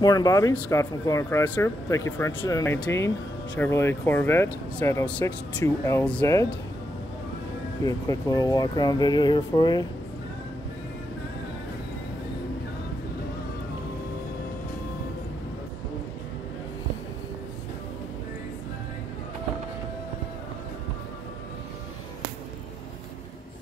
Morning, Bobby. Scott from Kelowna Chrysler. Thank you for interest in 19 Chevrolet Corvette Z06 2LZ. Do a quick little walk around video here for you.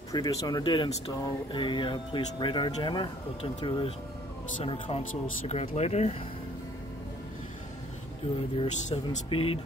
Previous owner did install a uh, police radar jammer built in through the center console cigarette lighter. Do have your 7-speed,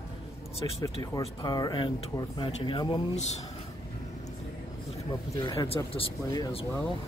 650 horsepower and torque matching emblems. It'll come up with your heads-up display as well.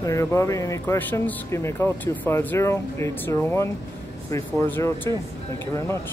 There you go, Bobby. Any questions? Give me a call, 250-801-3402. Thank you very much.